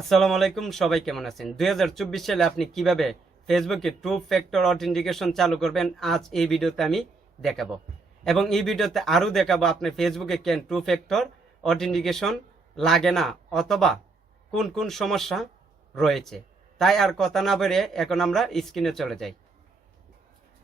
আসসালামু আলাইকুম, সবাই কেমন আছেন? দুই হাজার চব্বিশ সালে আপনি কীভাবে ফেসবুকে টু ফ্যাক্টর অথেন্টিকেশন চালু করবেন, আজ এই ভিডিওতে আমি দেখাবো। এবং এই ভিডিওতে আরও দেখাবো আপনি ফেসবুকে কেন টু ফ্যাক্টর অথেন্টিকেশন লাগে না অথবা কোন কোন সমস্যা রয়েছে। তাই আর কথা না বেরিয়ে এখন আমরা স্ক্রিনে চলে যাই।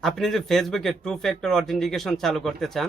আপনি যদি ফেসবুকে টু ফ্যাক্টর অথেন্টিকেশন চালু করতে চান,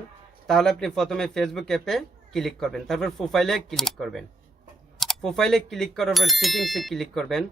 তাহলে আপনি প্রথমে ফেসবুক অ্যাপে ক্লিক করবেন, তারপর প্রোফাইলে ক্লিক করবেন। প্রোফাইলে ক্লিক করার পর সেটিংসে ক্লিক করবেন।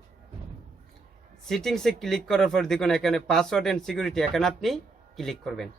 সেটিংসে ক্লিক করার পর দেখুন এখানে পাসওয়ার্ড অ্যান্ড সিকিউরিটি এখানে আপনি ক্লিক করবেন।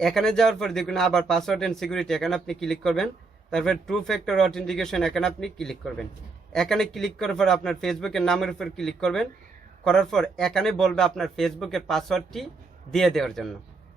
এখানে যাওয়ার পর দেখুন আবার পাসওয়ার্ড অ্যান্ড সিকিউরিটি এখানে আপনি ক্লিক করবেন। তারপর টু ফ্যাক্টর অথেন্টিকেশন এখানে আপনি ক্লিক করবেন। এখানে ক্লিক করার পর আপনার ফেসবুকের নামের উপর ক্লিক করবেন। করার পর এখানে বলবে আপনার ফেসবুকের পাসওয়ার্ডটি দিয়ে দেওয়ার জন্য।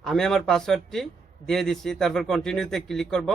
আমি আমার পাসওয়ার্ডটি দিয়ে দিচ্ছি তারপর কন্টিনিউতে ক্লিক করব।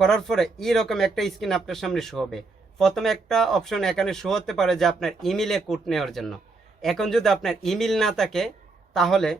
করার পরে এইরকম একটা স্ক্রিন আপনার সামনে শো হবে। প্রথমে একটা অপশন এখানে শো হতে পারে যে আপনার ইমেলে কোড নেওয়ার জন্য। এখন যদি আপনার ইমেল না থাকে, তাহলে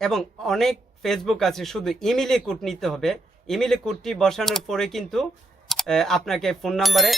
এবং অনেক ফেসবুক আছে, শুধু ইমেলে কোড নিতে হবে। ইমেলে কোডটি বসানোর পরে কিন্তু আপনাকে ফোন নাম্বারে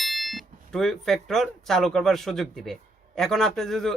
টু ফ্যাক্টর চালু করবার সুযোগ দিবে। এখন আপনি যদি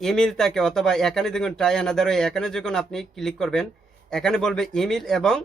ইমেল থাকে, অথবা এখানে দেখুন ট্রাই আনাদার হয়ে এখানে যখন আপনি ক্লিক করবেন, এখানে বলবে ইমেল এবং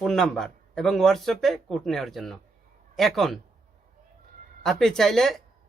ফোন নাম্বার এবং হোয়াটসঅ্যাপে কোড নেওয়ার জন্য। এখন আপনি চাইলে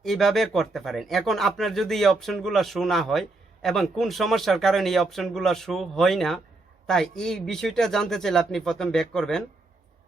এইভাবে করতে পারেন। এখন আপনার যদি এই অপশনগুলো শো না হয় এবং কোন সমস্যার কারণে এই অপশনগুলো শো হয় না, তাই এই বিষয়টা জানতে চাইলে আপনি প্রথম ব্যাক করবেন।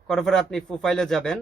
করার পরে আপনি প্রোফাইলে যাবেন।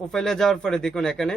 প্রোফাইলে যাওয়ার পরে দেখুন এখানে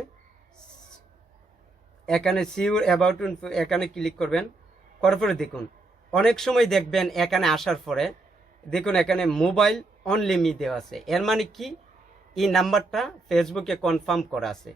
এখানে সিউর অ্যাবাউট এখানে ক্লিক করবেন। করার পরে দেখুন, অনেক সময় দেখবেন এখানে আসার পরে দেখুন এখানে মোবাইল অনলিমি দেওয়া আছে। এর মানে কি? এই নাম্বারটা ফেসবুকে কনফার্ম করা আছে।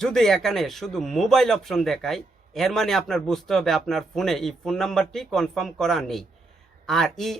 যদি এখানে শুধু মোবাইল অপশন দেখায়, এর মানে আপনার বুঝতে হবে আপনার ফোনে এই ফোন নাম্বারটি কনফার্ম করা নেই। আর এই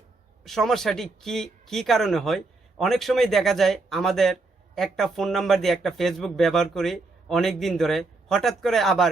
সমস্যাটি কি কি কারণে হয়? অনেক সময় দেখা যায় আমাদের একটা ফোন নাম্বার দিয়ে একটা ফেসবুক ব্যবহার করি অনেক দিন ধরে। হঠাৎ করে আবার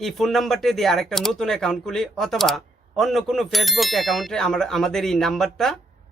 এই ফোন নাম্বারটি দিয়ে আরেকটা নতুন অ্যাকাউন্ট খুলি অথবা অন্য কোনো ফেসবুক অ্যাকাউন্টে আমরা, আমাদের এই নাম্বারটা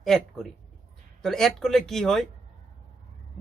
অ্যাড করি। তো অ্যাড করলে কি হয়?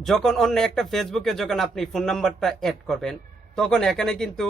যখন অন্য একটা ফেসবুকে যখন আপনি ফোন নাম্বারটা অ্যাড করবেন, তখন এখানে কিন্তু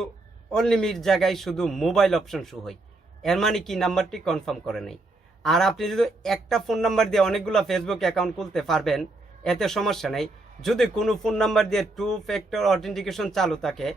অনলিমিট জায়গায় শুধু মোবাইল অপশন শো হয়। এর মানে কি? নাম্বারটি কনফার্ম করে নেই। আর আপনি যদি একটা ফোন নাম্বার দিয়ে অনেকগুলো ফেসবুক অ্যাকাউন্ট খুলতে পারবেন, এতে সমস্যা নেই। যদি কোনো ফোন নাম্বার দিয়ে টু ফ্যাক্টর অথেন্টিকেশন চালু থাকে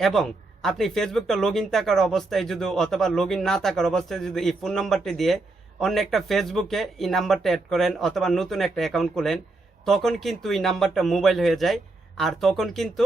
এবং আপনি ফেসবুকটা লগ ইন থাকার অবস্থায় যদি অথবা লগ ইন না থাকার অবস্থায় যদি এই ফোন নাম্বারটি দিয়ে অন্য একটা ফেসবুকে এই নাম্বারটা অ্যাড করেন অথবা নতুন একটা অ্যাকাউন্ট খুলেন তখন কিন্তু এই নাম্বারটা মোবাইল হয়ে যায়। আর তখন কিন্তু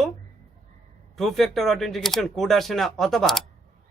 টু ফ্যাক্টর অথেন্টিকেশন কোড আসে না, অথবা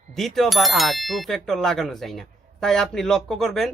দ্বিতীয়বার আর টু ফ্যাক্টর লাগানো যায় না। তাই আপনি লক্ষ্য করবেন,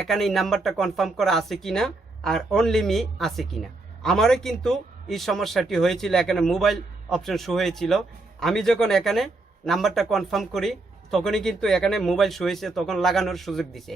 এখানে এই নাম্বারটা কনফার্ম করা আছে কি না আর অনলি মি আছে কি না আমারও কিন্তু এই সমস্যাটি হয়েছিল, এখানে মোবাইল অপশন শো হয়েছিল। আমি যখন এখানে নাম্বারটা কনফার্ম করি, তখনই কিন্তু এখানে মোবাইল শো হয়েছে, তখন লাগানোর সুযোগ দিছে।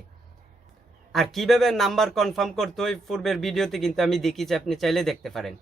আর কীভাবে নাম্বার কনফার্ম করতে হয় পূর্বের ভিডিওতে কিন্তু আমি দেখিয়েছি, আপনি চাইলে দেখতে পারেন।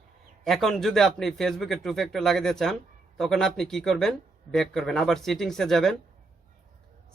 এখন যদি আপনি ফেসবুকে টু ফ্যাক্টর লাগাতে চান, তখন আপনি কি করবেন? ব্যাক করবেন। আবার সিটিংসে যাবেন।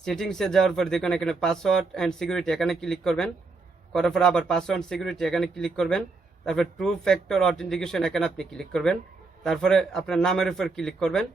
সেটিংসে যাওয়ার পর দেখুন, এখানে পাসওয়ার্ড অ্যান্ড সিকিউরিটি এখানে ক্লিক করবেন। করার পর আবার পাসওয়ার্ড সিকিউরিটি এখানে ক্লিক করবেন। তারপর টু ফ্যাক্টর অথেন্টিকেশন এখানে আপনি ক্লিক করবেন। তারপরে আপনার নামের উপর ক্লিক করবেন।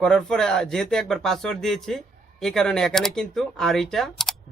করার পরে যেহেতু একবার পাসওয়ার্ড দিয়েছি, এই কারণে এখানে কিন্তু আর এইটা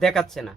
দেখাচ্ছে না।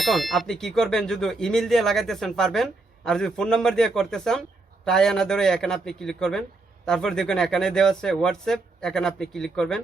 এখন আপনি কি করবেন? যদি ইমেল দিয়ে লাগাইতেছেন, পারবেন। আর যদি ফোন নাম্বার দিয়ে করতে চান তাই আনা ধরে এখানে আপনি ক্লিক করবেন। তারপর দেখুন, এখানে দেওয়া আছে হোয়াটসঅ্যাপ এখানে আপনি ক্লিক করবেন।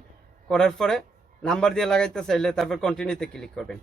করার পরে নাম্বার দিয়ে লাগাইতে চাইলে তারপর কন্টিনিউতে ক্লিক করবেন।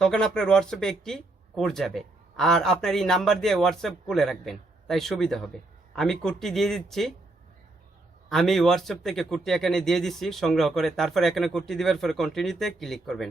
তখন আপনার হোয়াটসঅ্যাপে একটি কোড যাবে। আর আপনার এই নাম্বার দিয়ে হোয়াটসঅ্যাপ খুলে রাখবেন। তাই সুবিধা হবে। আমি কোডটি দিয়ে দিচ্ছি। আমি হোয়াটসঅ্যাপ থেকে কুর্তি এখানে দিয়ে দিচ্ছি, সংগ্রহ করে। তারপর এখানে কুর্তি দেওয়ার পরে কন্টিনিউতে ক্লিক করবেন।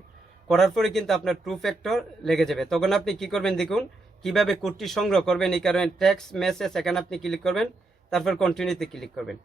করার পরে কিন্তু আপনার টু ফ্যাক্টর লেগে যাবে। তখন আপনি কি করবেন দেখুন, কীভাবে কোডটি সংগ্রহ করবেন, এই কারণে ট্যাক্স মেসেজ এখানে আপনি ক্লিক করবেন, তারপর কন্টিনিউতে ক্লিক করবেন।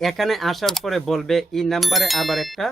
এখানে আসার পরে বলবে, এই নাম্বারে আবার একটা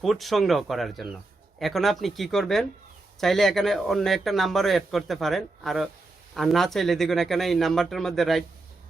কোড সংগ্রহ করার জন্য। এখন আপনি কি করবেন, চাইলে এখানে অন্য একটা নাম্বারও অ্যাড করতে পারেন। আর আর না চাইলে দেখুন এখানে এই নাম্বারটার মধ্যে রাইট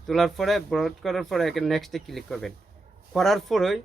তোলার পরে ব্রড করার পরে এখানে নেক্সটে ক্লিক করবেন। করার পরেই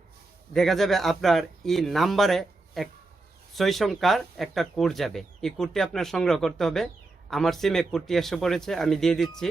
দেখা যাবে আপনার এই নাম্বারে ছয় একটা কোড যাবে। এই কোডটি আপনার সংগ্রহ করতে হবে। আমার সিমে কোডটি এসে পড়েছে, আমি দিয়ে দিচ্ছি।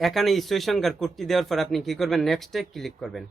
এখানে এই ছয় সংখ্যার কোডটি দেওয়ার পর আপনি কী করবেন? নেক্সটে ক্লিক করবেন।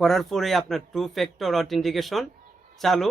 করার পরে আপনার টু ফ্যাক্টর অথেন্টিকেশন চালু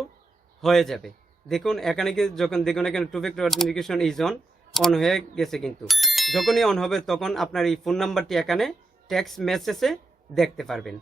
হয়ে যাবে। দেখুন, এখানে কি যখন দেখুন, এখানে two factor authentication is on on হয়ে গেছে কিন্তু। যখনই অন হবে, তখন আপনার এই ফোন নাম্বারটি এখানে টেক্সট মেসেজে দেখতে পারবেন।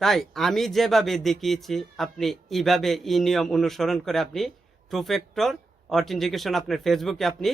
তাই আমি যেভাবে দেখিয়েছি, আপনি এইভাবে এই নিয়ম অনুসরণ করে আপনি টু ফ্যাক্টর অথেন্টিকেশন আপনার ফেসবুকে আপনি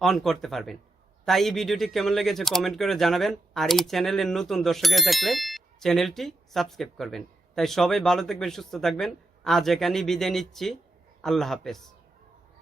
অন করতে পারবেন। তাই এই ভিডিওটি কেমন লেগেছে কমেন্ট করে জানাবেন আর এই চ্যানেলের নতুন দর্শকের থাকলে চ্যানেলটি সাবস্ক্রাইব করবেন। তাই সবাই ভালো থাকবেন, সুস্থ থাকবেন। আজ এখানেই বিদায় নিচ্ছি। আল্লাহ হাফেজ।